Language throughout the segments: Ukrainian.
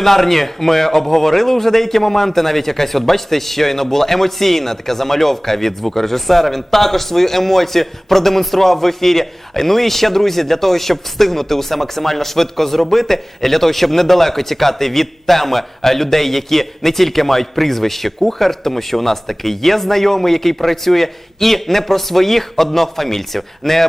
Кулінарні ми обговорили вже деякі моменти. Навіть якась, от бачите, щойно була емоційна така замальовка від звукорежисера. Він також свою емоцію продемонстрував в ефірі. Ну і ще, друзі, для того, щоб встигнути усе максимально швидко зробити, для того, щоб недалеко тікати від теми е, людей, які не тільки мають прізвище кухар, тому що у нас такий є знайомий, який працює, і не про своїх однофамільців, не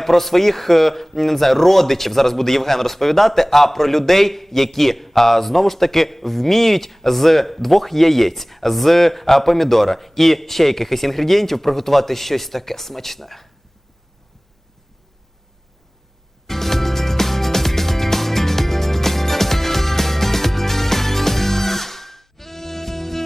про своїх е, не знаю, родичів. Зараз буде Євген розповідати, а про людей, які знову ж таки вміють з двох яєць, з помідора і ще якихось інгредієнтів приготувати щось таке смачне.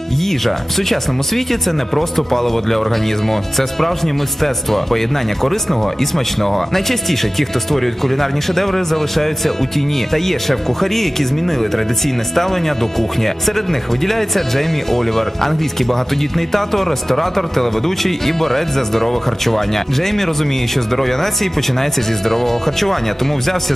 Їжа в сучасному світі це не просто паливо для організму, це справжнє мистецтво, поєднання корисного і смачного. Найчастіше ті, хто створюють кулінарні шедеври, залишаються у тіні. Та є шеф-кухарі, які змінили традиційне ставлення до кухні. Серед них виділяється Джеймі Олівер, англійський багатодітний тато, ресторатор, телеведучий і борець за здорове харчування. Джеймі розуміє, що здоров'я нації починається зі здорового харчування, тому взявся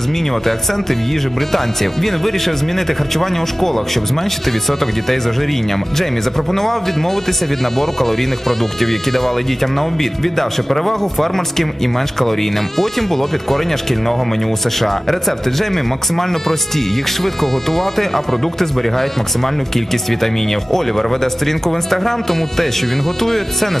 змінювати акценти в їжі британців. Він вирішив змінити харчування у школах, щоб зменшити відсоток дітей з ожирінням. Джеймі запропонував відмовитися від набору калорійних продуктів, які давали дітям на обід, віддавши перевагу фермерським і менш калорійним. Потім було підкорення шкільного меню у США. Рецепти Джеймі максимально прості, їх швидко готувати, а продукти зберігають максимальну кількість вітамінів. Олівер веде сторінку в інстаграм, тому те, що він готує, це не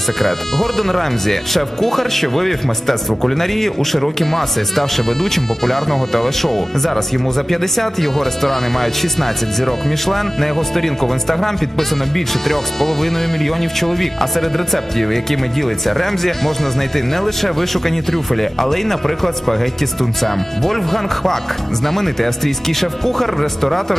секрет. Гордон Рамзі, шеф-кухар, що вивів мистецтво кулінарії у широкі маси, ставши ведучим популярного телешоу. Зараз йому за 50, його ресторани мають 16 зірок Мішлен. На його сторінку в інстаграм підписано більше 3,5 мільйонів чоловік. А серед рецептів, якими ділиться Ремзі, можна знайти не лише вишукані трюфелі, але й, наприклад, спагетті з тунцем. Вольфганг Хвак, знаменитий австрійський шеф-кухар, ресторатор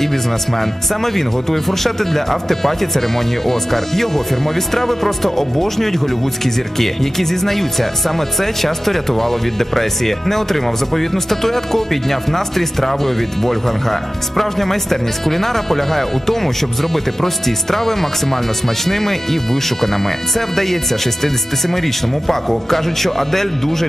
і бізнесмен. Саме він готує фуршети для автопаті церемонії Оскар. Його фірмові страви просто обожнюють голівудські зірки, які зізнаються, саме це часто рятувало від депресії. Не отримав заповітну статуетку, підняв настрій стравою від Вольфганга. Справжня майстерність кулінара полягає у тому, щоб зробити прості страви максимально смачними і вишуканими. Це вдається 67-річному паку. кажуть, що Адель дуже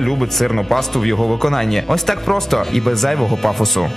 любить сирну пасту в його виконанні. Ось так просто і без зайвого пафосу.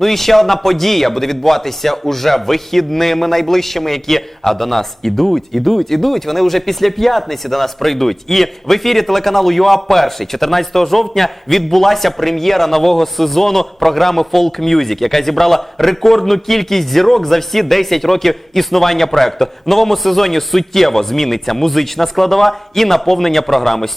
Ну і ще одна подія буде відбуватися уже вихідними найближчими, які а, до нас ідуть, ідуть, ідуть. Вони вже після п'ятниці до нас прийдуть. І в ефірі телеканалу ЮА Перший 14 жовтня відбулася прем'єра нового сезону програми Folk Music, яка зібрала рекордну кількість зірок за всі 10 років існування проекту. В новому сезоні суттєво зміниться музична складова і наповнення програми. З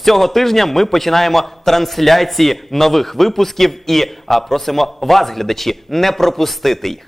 цього тижня ми починаємо трансляції нових випусків і а, просимо вас, глядачі, не пропустити їх.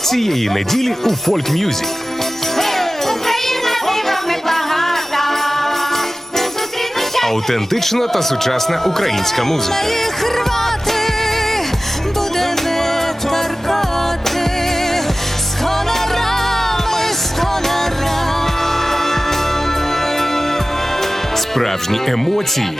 цієї неділі у Folk Music. Україна дивами багата. Аутентична та сучасна українська музика. їх рвати, будемо торкати з гонорами, з гонорами. Справжні емоції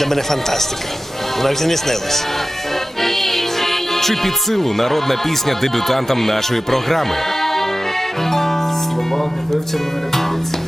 для мене фантастика. Навіть і не снилось. чи під силу народна пісня дебютантам нашої програми. Слова не вивчили на репетиції.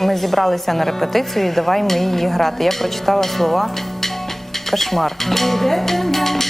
Ми зібралися на репетицію і давай ми її грати. Я прочитала слова кошмар.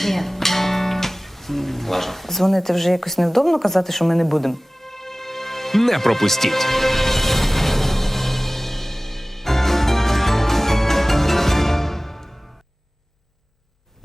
Ні. Дзвонити вже якось невдобно казати, що ми не будемо. Не пропустіть.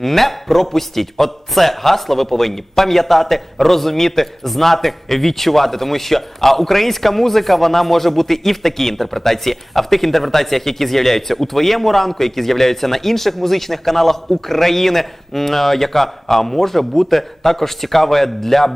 Не пропустіть. От це гасло ви повинні пам'ятати, розуміти, знати, відчувати. Тому що а, українська музика вона може бути і в такій інтерпретації, а в тих інтерпретаціях, які з'являються у твоєму ранку, які з'являються на інших музичних каналах України, м, е, яка а, може бути також цікавою для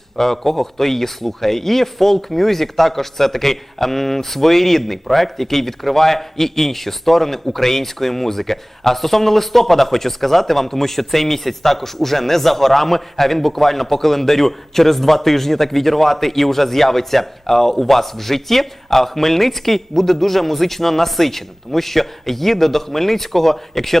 будь-кого, хто її слухає. І фолк мюзик також це такий ем, своєрідний проект, який відкриває і інші сторони української музики. А стосовно листопада, хочу сказати вам, тому що цей місяць також уже не за горами, а він буквально по календарю через два тижні так відірвати і вже з'явиться е, у вас в житті. А Хмельницький буде дуже музично насиченим, тому що їде до Хмельницького, якщо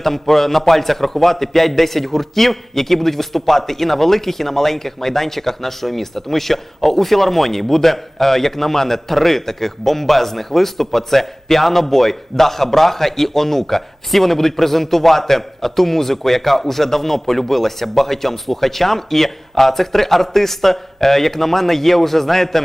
там на пальцях рахувати 5-10 гуртів, які будуть виступати і на великих, і на маленьких майданчиках нашого міста. Міста. Тому що у філармонії буде, е, як на мене, три таких бомбезних виступи: це піанобой, Даха Браха і Онука. Всі вони будуть презентувати ту музику, яка уже давно полюбилася багатьом слухачам. І а, цих три артиста, е, як на мене, є уже, знаєте,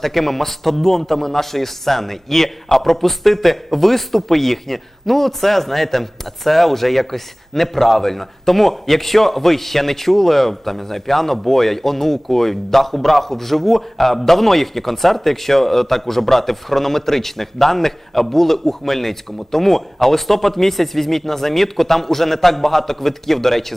такими мастодонтами нашої сцени. І а, пропустити виступи їхні, ну це знаєте, це вже якось неправильно. Тому, якщо ви ще не чули там я знаю, піано боя, онуку, даху браху вживу, е, давно їхні концерти, якщо е, так уже брати в хронометричних даних, е, були у Хмельницькому. Тому а листопад місяць візьміть на замітку. Там уже не так багато квитків, до речі,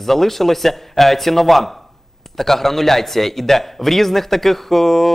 залишилося. Е, Цінова. Така грануляція іде в різних таких е,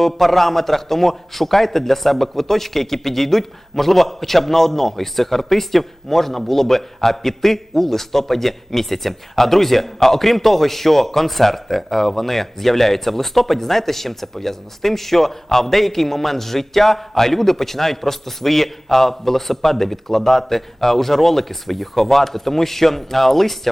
параметрах, тому шукайте для себе квиточки, які підійдуть. Можливо, хоча б на одного із цих артистів можна було би а, піти у листопаді місяці. А друзі, а, окрім того, що концерти е, вони з'являються в листопаді, знаєте, з чим це пов'язано? З тим, що а, в деякий момент життя а, люди починають просто свої а, велосипеди відкладати, а, уже ролики свої ховати, тому що а, листя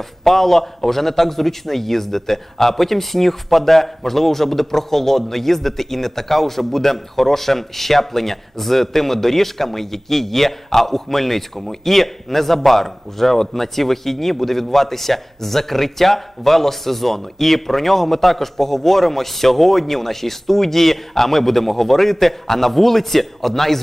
впало, а вже не так зручно їздити. А потім сніг впаде, можливо, вже буде прохолодно їздити, і не така вже буде хороше щеплення з тими доріжками, які є а, у Хмельницькому. І незабаром, вже от на ці вихідні, буде відбуватися закриття велосезону. І про нього ми також поговоримо сьогодні у нашій студії. А ми будемо говорити. А на вулиці одна із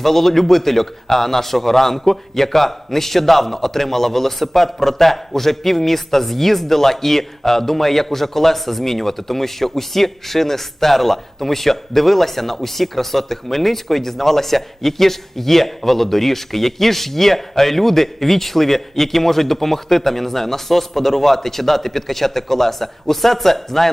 велолюбительок а, нашого ранку, яка нещодавно отримала велосипед, проте уже півміста з'їздила і е, думає, як уже колеса змінювати, тому що усі шини стерла, тому що дивилася на усі красоти Хмельницького і дізнавалася, які ж є велодоріжки, які ж є е, люди вічливі, які можуть допомогти там, я не знаю, насос подарувати чи дати підкачати колеса. Усе це знає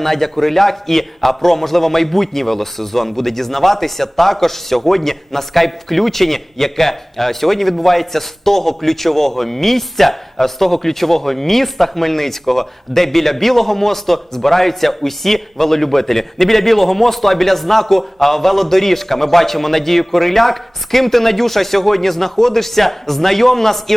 Надя Куриляк і про можливо майбутній велосезон буде дізнаватися також сьогодні на скайп включенні, яке е, сьогодні відбувається з того ключового місця, е, з того ключового міста Хмельницького, де біля білого мосту збираються усі велолюбителі. Не біля білого мосту, а біля знаку а, велодоріжка. Ми бачимо Надію Куриляк. З ким ти, Надюша, сьогодні знаходишся? Знайом нас і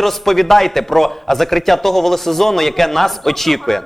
розповідайте про закриття того велосезону, яке нас очікує.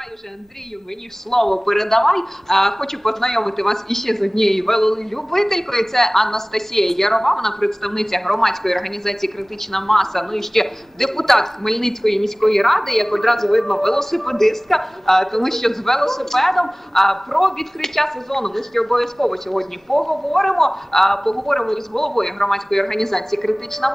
Давай вже Андрію, мені ж слово передавай. А, хочу познайомити вас іще з однією велолюбителькою. Це Анастасія Ярова, вона представниця громадської організації Критична маса. Ну і ще депутат Хмельницької міської ради, як одразу видно, велосипедистка, а, тому що з велосипедом а, про відкриття сезону ми ще обов'язково сьогодні поговоримо. А, поговоримо із головою громадської організації Критична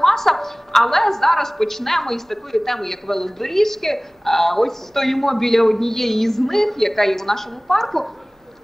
маса. Але зараз почнемо із такої теми, як велодоріжки. А, ось стоїмо біля однієї із них, яка є у нашому парку.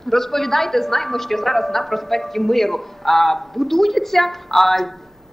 Розповідайте, знаємо, що зараз на проспекті Миру а, будується, а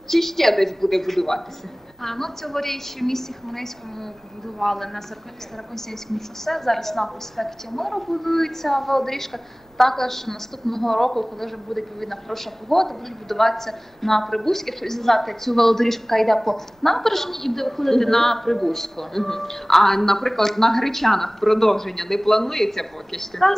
чи ще десь буде будуватися? А, Ну, цьогоріч в місті Хмельницькому побудували на Староко- Староконстантинському шосе. Зараз на проспекті Миру будується велодоріжка. Також наступного року, коли вже буде відповідна хороша погода, будуть будуватися на Прибузьких, щоб зв'язати цю велодоріжку, яка йде по набережні і буде виходити Мгм. на Прибузьку. Мгм. А наприклад, на Гречанах продовження не планується поки що. Так,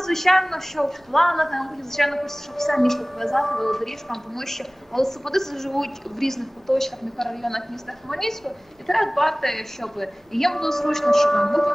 звичайно, що в планах звичайно хочеться, щоб все місто пов'язати велодоріжкам, тому що велосипедисти живуть в різних куточках, мікрорайонах міста Хмельницького, і треба дбати, щоб їм було зручно, щоб майбутнім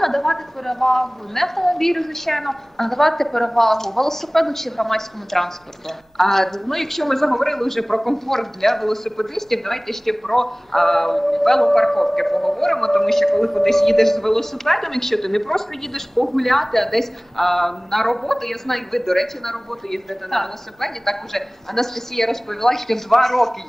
надавати перевагу не автомобілю, звичайно, а надавати перевагу велосипеду чи громадському транспорту. А ну, якщо ми заговорили вже про комфорт для велосипедистів, давайте ще про а, велопарковки поговоримо. Тому що коли кудись їдеш з велосипедом, якщо ти не просто їдеш погуляти, а десь а, на роботу, я знаю, ви до речі на роботу їздите на велосипеді. Так уже Анастасія розповіла, що два роки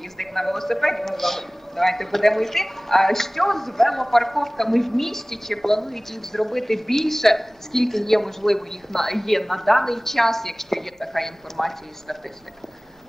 їздить на велосипеді. Ми з вами давайте будемо йти. А що з велопарковками в місті? Чи планують їх зробити більше? Скільки є можливо їх на є на даний час, якщо є така інформація і статистика?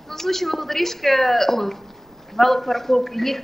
Ну, звичайно, велодоріжки, о, велопарковки, їх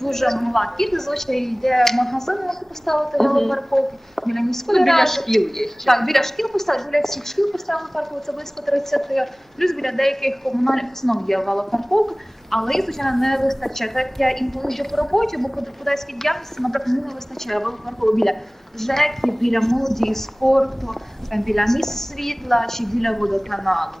дуже мала кількість. Звичайно, йде в магазин, можна поставити велопарковки біля міської Ну, біля ради. шкіл є ще. Так, біля шкіл поставили, біля всіх шкіл поставили парковку, це близько 30, плюс біля деяких комунальних установ є велопарковки, але їх, звичайно, не вистачає. Так я інколи йду по роботі, бо по депутатській діяльності, наприклад, не вистачає велопарковок біля жеки, біля молоді спорту, там біля місць світла чи біля водоканалу.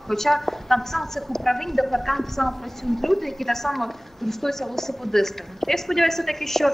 Хоча там сам цих управлінь, департамент так само працюють люди, які так само користуються велосипедистами. Я сподіваюся таки, що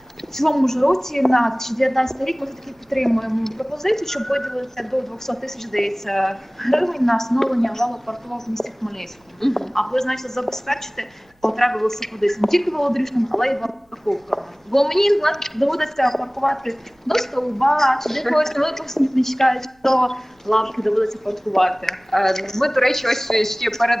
в цілому ж році на 2019 рік ми таки підтримуємо пропозицію, щоб виділити до 200 тисяч здається гривень на встановлення велопарковок в місті Хмельницькому, аби значить забезпечити потреби велосипедистів не тільки велодоріжним, але й велопарковками. Бо мені доводиться паркувати до стовба чи до якогось невеликого смітничка, чи до лавки доводиться паркувати. Е, Ми, до речі, ось ще перед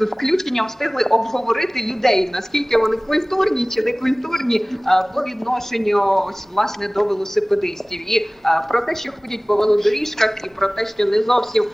включенням встигли обговорити людей, наскільки вони культурні чи не культурні е, по відношенню ось власне до велосипедистів, і е, про те, що ходять по велодоріжках, і про те, що не зовсім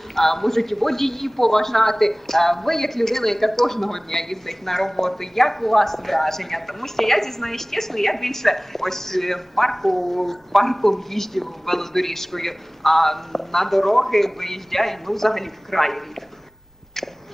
можуть водії поважати. Ви, як людина, яка кожного дня їздить на роботу, як у вас враження? Тому що я зізнаюсь чесно, я більше ось е, в парку парком їжджу велодоріжкою, а на дороги виїжджаю ну взагалі вкрай рідко.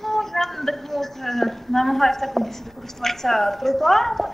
Ну, я намагаюся так користуватися тротуарами,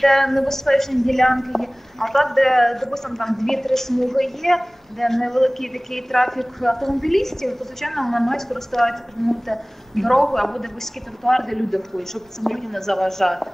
де небезпечні ділянки є, а так, де, допустимо, там дві-три смуги є, де невеликий такий трафік автомобілістів, то звичайно намагаюся користуватися так мовити, дорогою або де вузький тротуар, де люди ходять, щоб цим людям не заважати.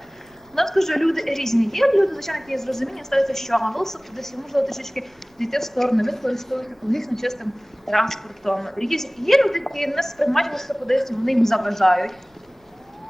Я скажу, люди різні. Є люди, звичайно, які з розумінням ставляться, що а велосипедисти можливо трішечки дійти в сторону, він користується екологічно чистим транспортом. Є- Є люди, які не сприймають велосипедистів, вони їм заважають.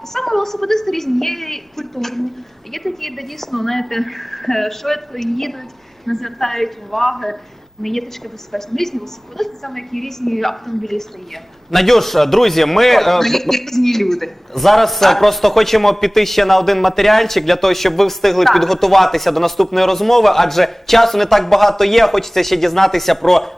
Саме велосипедисти різні, є культурні, є такі, де дійсно знаєте, швидко їдуть, не звертають уваги, не є трішки безпечним. Різні велосипедисти, саме як і різні автомобілісти є. Надюш, е, друзі, ми е, різні люди. зараз е, просто хочемо піти ще на один матеріальчик для того, щоб ви встигли Так. підготуватися до наступної розмови, адже часу не так багато є. Хочеться ще дізнатися про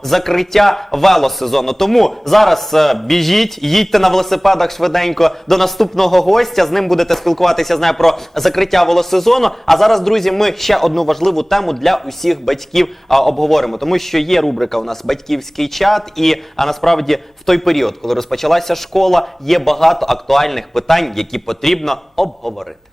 закриття велосезону. Тому зараз е, біжіть, їдьте на велосипедах швиденько до наступного гостя. З ним будете спілкуватися знаю про закриття велосезону. А зараз, друзі, ми ще одну важливу тему для усіх батьків обговоримо, тому що є рубрика у нас батьківський чат, і а насправді в той період, коли розпочалася школа, є багато актуальних питань, які потрібно обговорити.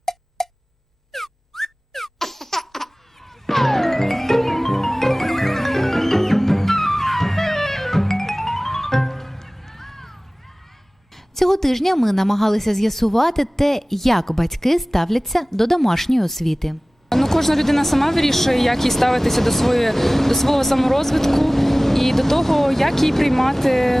Тижня ми намагалися з'ясувати те, як батьки ставляться до домашньої освіти. Ну, кожна людина сама вирішує, як їй ставитися до своєї до свого саморозвитку і до того, як їй приймати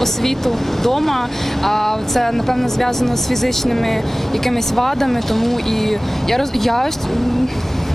освіту вдома. А це напевно зв'язано з фізичними якимись вадами. Тому і я роз я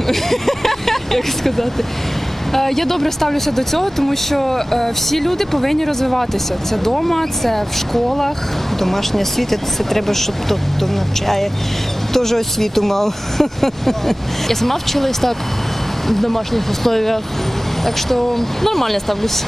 як сказати. Е, Я добре ставлюся до цього, тому що е, всі люди повинні розвиватися. Це вдома, це в школах. Домашня освіта це треба, щоб хто, хто навчає, теж освіту мав. Я сама вчилась так в домашніх условиях, так що нормально ставлюсь.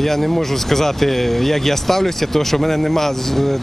Я не можу сказати, як я ставлюся, тому що в мене немає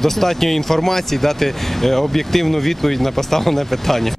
достатньої інформації дати е, об'єктивну відповідь на поставлене питання.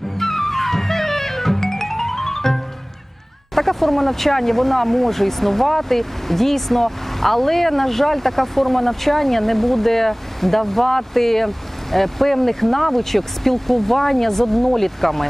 Форма навчання вона може існувати дійсно, але на жаль, така форма навчання не буде давати е, певних навичок спілкування з однолітками.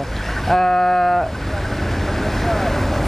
е,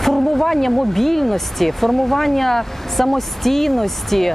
Формування мобільності, формування самостійності,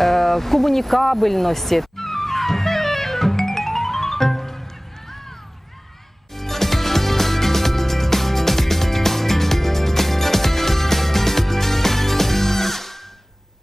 е, комунікабельності.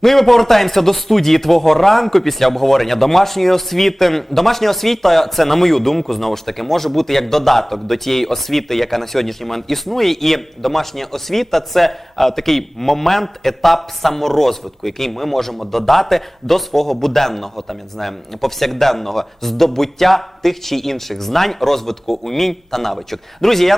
Ну і ми повертаємося до студії твого ранку після обговорення домашньої освіти. Домашня освіта, це, на мою думку, знову ж таки, може бути як додаток до тієї освіти, яка на сьогоднішній момент існує. І домашня освіта це е, такий момент, етап саморозвитку, який ми можемо додати до свого буденного, там я не знаю, повсякденного здобуття тих чи інших знань, розвитку умінь та навичок. Друзі, я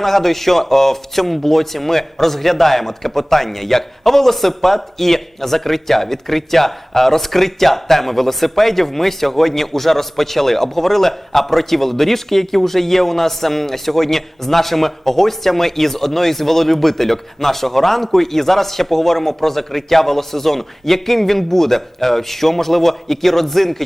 нагадую, що е, в цьому блоці ми розглядаємо таке питання, як велосипед і закриття, відкриття, е, розкриття теми велосипедів. Ми сьогодні вже розпочали. Обговорили про ті велодоріжки, які вже є у нас ем, сьогодні з нашими гостями і з одною з велолюбительок нашого ранку. І зараз ще поговоримо про закриття велосезону. Яким він буде? Е, Що можливо, які родзинки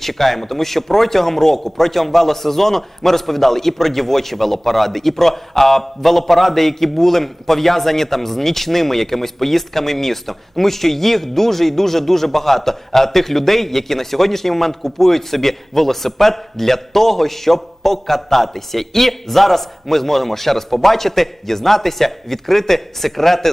чекаємо? Тому що протягом року, протягом велосезону, ми розповідали і про дівочі велопаради, і про а, велопаради, які були пов'язані там з нічними якимись поїздками містом, тому що їх дуже і дуже дуже дуже багато е, тих людей, які на сьогоднішній момент купують собі велосипед для того, щоб покататися. І зараз ми зможемо ще раз побачити, дізнатися, відкрити секрети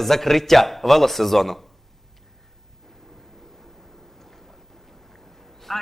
закриття велосезону. А,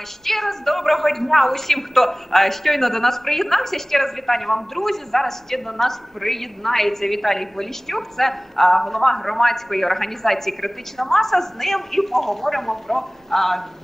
Ще раз доброго дня усім, хто щойно до нас приєднався. Ще раз вітання вам, друзі. Зараз ще до нас приєднається Віталій Поліщук. Це голова громадської організації Критична маса. З ним і поговоримо про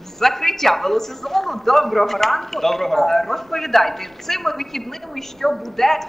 закриття велосезону. Доброго ранку. Доброго Розповідайте цими вихідними, що буде,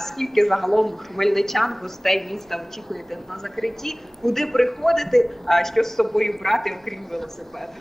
скільки загалом хмельничан, гостей міста очікуєте на закритті, куди приходити, що з собою брати, окрім велосипеда.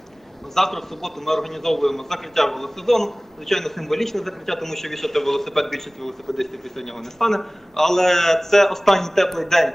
Завтра в суботу ми організовуємо закриття велосезону. Звичайно, символічне закриття, тому що вішати велосипед більшість велосипедистів після нього не стане. Але це останній теплий день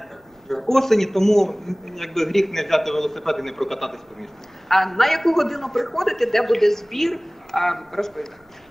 осені, тому якби гріх не взяти велосипед і не прокататись по місту. А на яку годину приходити, де буде збір? А,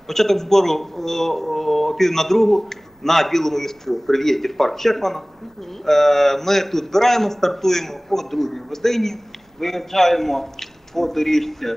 Початок збору о, о, пів на другу на білому містку при в'їзді в парк Чекмана. Е, Ми тут збираємо, стартуємо о другій годині, виїжджаємо по доріжці,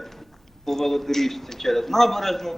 по велодоріжці через набережну.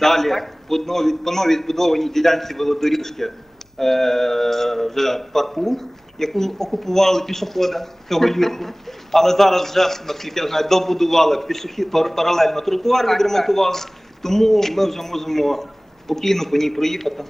Далі по новій, по новій збудованій ділянці велодоріжки е, вже паркунг, яку окупували пішоходи цього літку. Але зараз вже, наскільки я знаю, добудували пішохід пар- паралельно тротуар, відремонтували. Тому ми вже можемо спокійно по ній проїхати.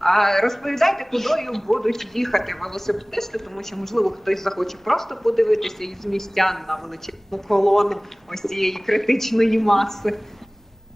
А розповідайте, кудою будуть їхати велосипедисти, тому що можливо хтось захоче просто подивитися із містян на величезну колону ось цієї критичної маси.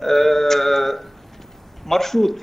Е, маршрут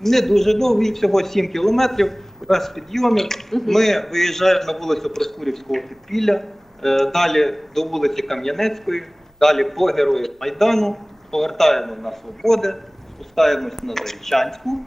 не дуже довгий, всього 7 кілометрів, без підйомів. Ми виїжджаємо на вулицю Проскурівського підпілля, е, далі до вулиці Кам'янецької, далі по Герою Майдану, повертаємо на Свободи, спускаємось на Зарічанську,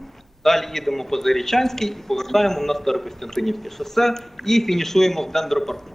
далі їдемо по Зарічанській і повертаємо на Старокостянтинівське шосе і фінішуємо в Дендропарку.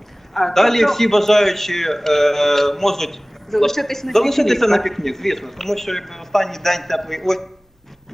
Далі тобто- всі бажаючі е, можуть Залишитись на залишитися пікнік, на пікнік, звісно, тому що якби останній день теплий ось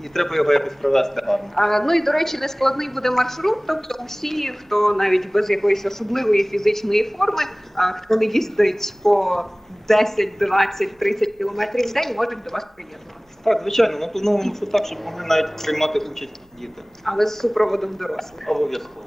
і треба його якось провести гарно. А, ну і до речі, нескладний буде маршрут. Тобто, всі, хто навіть без якоїсь особливої фізичної форми, а, хто не їздить по 10, 20, 30 кілометрів в день, можуть до вас приєднуватися. Так, звичайно, ми плануємо що так, щоб могли навіть приймати участь діти. Але з супроводом дорослих. Обов'язково.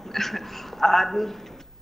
А,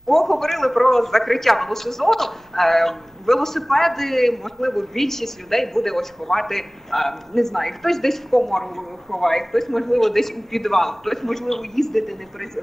Поговорили про закриття велосезону. Е, Велосипеди, можливо, більшість людей буде ось ховати. е, Не знаю, хтось десь в комору ховає, хтось, можливо, десь у підвал, хтось, можливо, їздити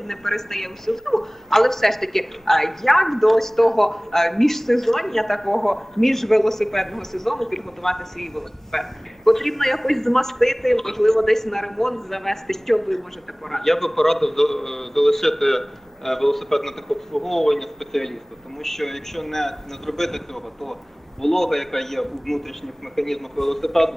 не перестає у сезону. Але все ж таки, е, як до ось того міжсезоння такого міжвелосипедного сезону підготувати свій велосипед? Потрібно якось змастити, можливо, десь на ремонт завести. Що ви можете порадити? Я би порадив е, залишити е, велосипед на техобслуговування спеціалісту, тому що якщо не, не зробити цього, то волога, яка є у внутрішніх механізмах велосипеду,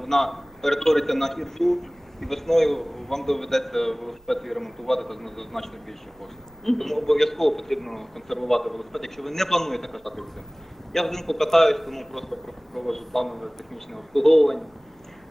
вона перетвориться на ірсу, і весною вам доведеться велосипед і ремонтувати за значно більше коштів. Тому обов'язково потрібно консервувати велосипед, якщо ви не плануєте катати взимку. Я взимку катаюсь, тому просто про- проводжу планове технічне обслуговування.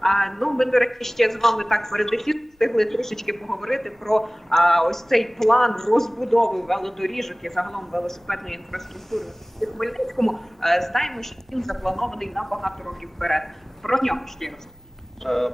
А, ну, ми, до речі, ще з вами так перед ефіром встигли трішечки поговорити про а, ось цей план розбудови велодоріжок і загалом велосипедної інфраструктури у Хмельницькому. Е, знаємо, що він запланований на багато років вперед. Про нього ще раз.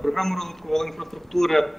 Програма розвитку велоінфраструктури е,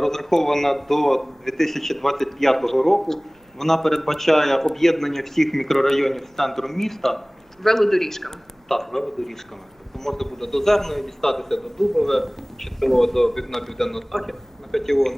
розрахована до 2025 року. Вона передбачає об'єднання всіх мікрорайонів з центром міста. Велодоріжками. Так, велодоріжками. Тобто можна буде до Зерної дістатися до Дубове, чітко до на південно-захід на Катіон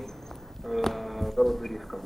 е, велодоріжками.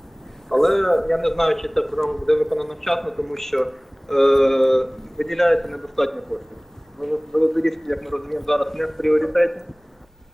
Але я не знаю, чи ця програма буде виконана вчасно, тому що е, виділяється недостатньо коштів. Вело- як ми розуміємо, зараз не в пріоритеті.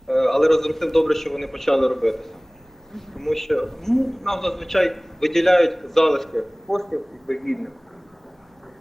Е, Але разом з тим добре, що вони почали робитися. Тому що ну, нам зазвичай виділяють залишки коштів і вільних.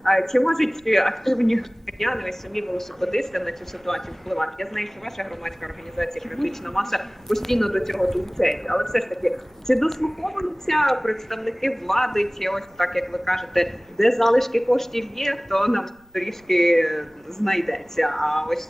А чи можуть активні громадяни, ось самі велосипедисти на цю ситуацію впливати? Я знаю, що ваша громадська організація критична маса постійно до цього долучається, але все ж таки, чи дослуховуються представники влади, чи ось так як ви кажете, де залишки коштів є, то нам трішки знайдеться. А ось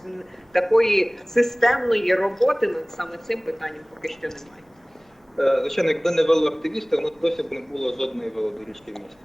такої системної роботи над саме цим питанням поки що немає. Е, Звичайно, якби не велоактивісти, у нас досі б не було жодної велодоріжки в місті.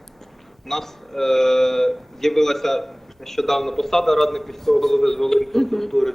У нас е, з'явилася нещодавно посада радник міського голови з Волинфраструктури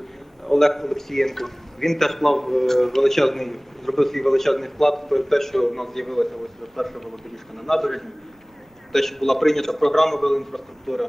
Олег Олексієнко. Він теж вклав е, величезний, зробив свій величезний вклад в те, що в нас з'явилася ось перша велодоріжка на набережні, те, що була прийнята програма велоінфраструктури.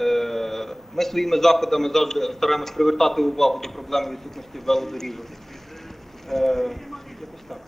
Е, Ми своїми заходами завжди стараємось привертати увагу до проблеми відсутності велодоріжок. Е, Якось так.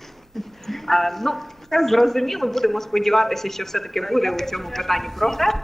А, ну, все зрозуміло, будемо сподіватися, що все-таки буде у цьому питанні прогрес.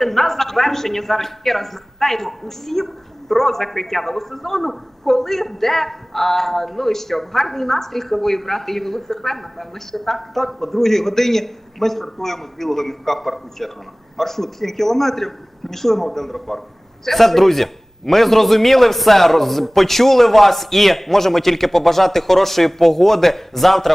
Давайте на завершення зараз ще раз нагадаємо усіх про закриття велосезону, коли, де, а, ну і що, гарний настрій собою брати і велосипед, напевно, що так. Так, по другій годині ми стартуємо з білого містка в парку Чехана. Маршрут 7 кілометрів, фінішуємо в дендропарку. Все, друзі. Ми зрозуміли все, роз... почули вас і можемо тільки побажати хорошої погоди завтра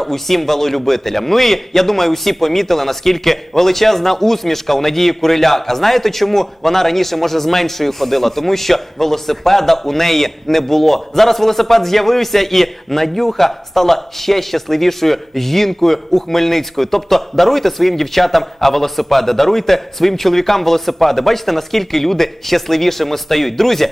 усім велолюбителям. Ну і я думаю, усі помітили, наскільки величезна усмішка у Надії Куриляк. А знаєте, чому вона раніше може з меншою ходила? Тому що велосипеда у неї не було. Зараз велосипед з'явився, і Надюха стала ще щасливішою жінкою у Хмельницької. Тобто даруйте своїм дівчатам велосипеди, даруйте своїм чоловікам велосипеди. Бачите, наскільки люди щасливішими стають. Друзі,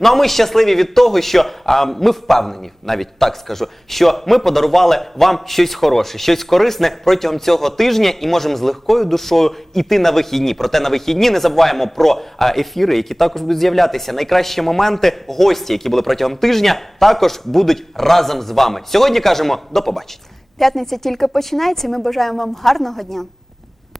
ну а ми щасливі від того, що а, ми впевнені, навіть так скажу, що ми подарували вам щось хороше, щось корисне протягом цього тижня, і можемо з легкою душою іти на вихідні. Проте на вихідні не забуваємо про а, ефіри, які також будуть з'являтися. Найкращі моменти, гості, які були протягом тижня, також будуть разом з вами. Сьогодні кажемо до побачення. П'ятниця тільки починається. Ми бажаємо вам гарного дня.